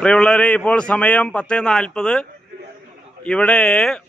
പ്രിയമുള്ളവരെ ഇപ്പോൾ സമയം പത്ത് നാൽപ്പത്. ഇവിടെ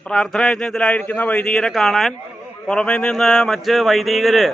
പ്രാർത്ഥന യജ്ഞത്തിലായിരിക്കുന്ന വൈദികരെ കാണാൻ പുറമേ നിന്ന് മറ്റ് വൈദികര്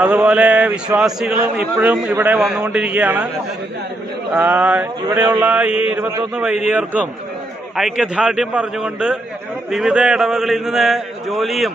അതുപോലെ വിശ്വാസികളും ഇപ്പോഴും ഇവിടെ വന്നുകൊണ്ടിരിക്കുകയാണ്. ഇവിടെയുള്ള ഈ ഇരുപത്തൊന്ന് വൈദികർക്കും ഐക്യദാർഢ്യം പറഞ്ഞുകൊണ്ട് വിവിധ ഇടവകളിൽ നിന്ന് ജോലിയും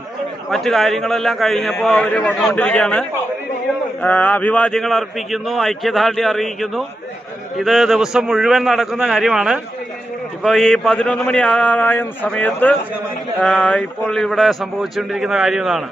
മറ്റു കാര്യങ്ങളെല്ലാം കഴിഞ്ഞപ്പോൾ അവർ വന്നുകൊണ്ടിരിക്കുകയാണ്. അഭിവാദ്യങ്ങൾ അർപ്പിക്കുന്നു ഐക്യദാർഢ്യം അറിയിക്കുന്നു. ഇത് ദിവസം മുഴുവൻ നടക്കുന്ന കാര്യമാണ്. ഇപ്പോൾ ഈ പതിനൊന്ന് മണി ആയ സമയത്ത് ഇപ്പോൾ ഇവിടെ സംഭവിച്ചുകൊണ്ടിരിക്കുന്ന കാര്യം ഇതാണ്.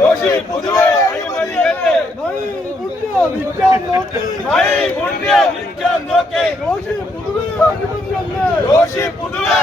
ദോഷി പൊതുവെ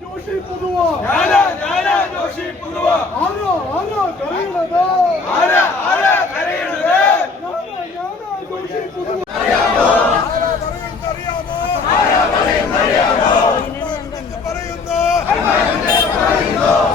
ജോഷി പൊതുവ. ഞാനാ ഞാനാ ദോഷി പൊതുവ. ആരാ ആരാ കറിയണത് ആരാ ആരാ കരയണത് ഞാനാ ഞാനാ ജോഷി പൊതുവ ആരാ പറയുന്നറിയാമോ ആരാ പറയുന്നറിയാമോ പറയുന്നു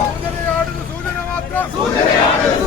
സൂചനയാടുന്ന സൂചന മാത്രം സൂചനയാടുന്ന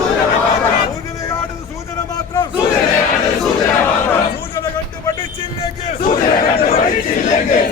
സൂചന മാത്രം സൂചന കണ്ട് പഠിച്ചില്ലെങ്കിൽ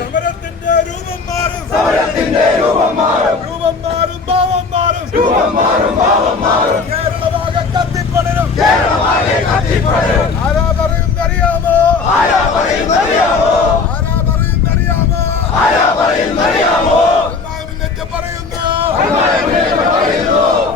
സമരത്തിന്റെ രൂപം മാറും സമരത്തിന്റെ രൂപം മാറും രൂപം മാറും ഭാവം മാറും രൂപം മാറും ഭാവം മാറും കേരളമാകെ കത്തിപ്പടരും. കേരളമാകെ കത്തിപ്പടരും. ആരാ പറയുന്നറിയാമോ ആരാ പറയുന്നറിയാമോ ആരാ പറയുന്നറിയാമോ ആരാ പറയുന്നറിയാമോ ഒന്നാമിനറ്റ് പറയുന്നു.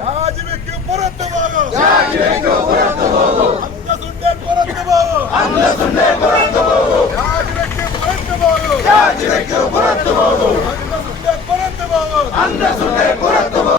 രാജിവെക്ക് പുറത്തു പോകും. രാജിവെക്ക് പുറത്തു പോകും. അന്തസുണ്ടൻ പുറത്തു പോകും. അന്തസുണ്ടൻ പുറത്തു പോകും. രാജിവെക്ക് പുറത്തു പോകും. രാജിവെക്ക് പുറത്തു പോകും. അന്തസുണ്ടൻ പുറത്തു പോകും. അന്തസുണ്ടൻ പുറത്തു പോകും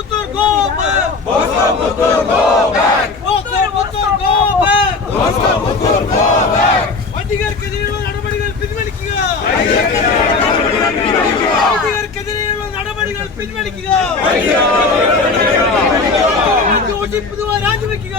Butur, go back! Bosa Butur, go back! Bosa Butur, go back! Bosa Butur, go back! வணிகருக்கு எதிரான நடவடிக்கைகள் பின்வலிக்குக வணிகருக்கு எதிரான நடவடிக்கைகள் பின்வலிக்குக ஜோஷி புதுவா ராஜி வைக்குக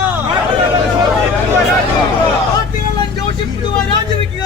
பாட்டிகளன் ஜோஷி புதுவா ராஜி வைக்குக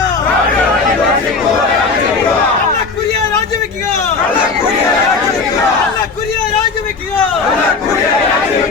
அண்ணா குரியா ராஜி வைக்குக அண்ணா குரியா നടപടികൾ പിൻവലിക്കുക ജോഷി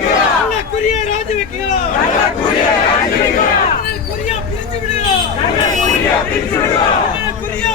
പുതുവ രാജിവെക്കുക പാർട്ടികളെ ജോഷി പുതുവ രാജിവെക്കുക അല്ല കുരിയ രാജിവെക്കുക അല്ല കുരിയ രാജിവെക്കുക അല്ല കുരിയ രാജിവെക്കുക അണ്ണൻ കുരിയ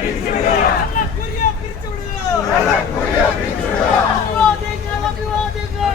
പിരിച്ചുവിടുക അണ്ണൻ കുരിയ പിരിച്ചുവിടുക അണ്ണൻ കുരിയ പിരിച്ചുവിടുക അഭിവാദ്യങ്ങൾ അഭിവാദ്യങ്ങൾ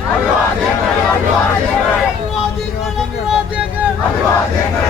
അഭിവാദ്യങ്ങൾ അഭിവാദ്യങ്ങൾ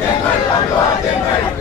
They're not.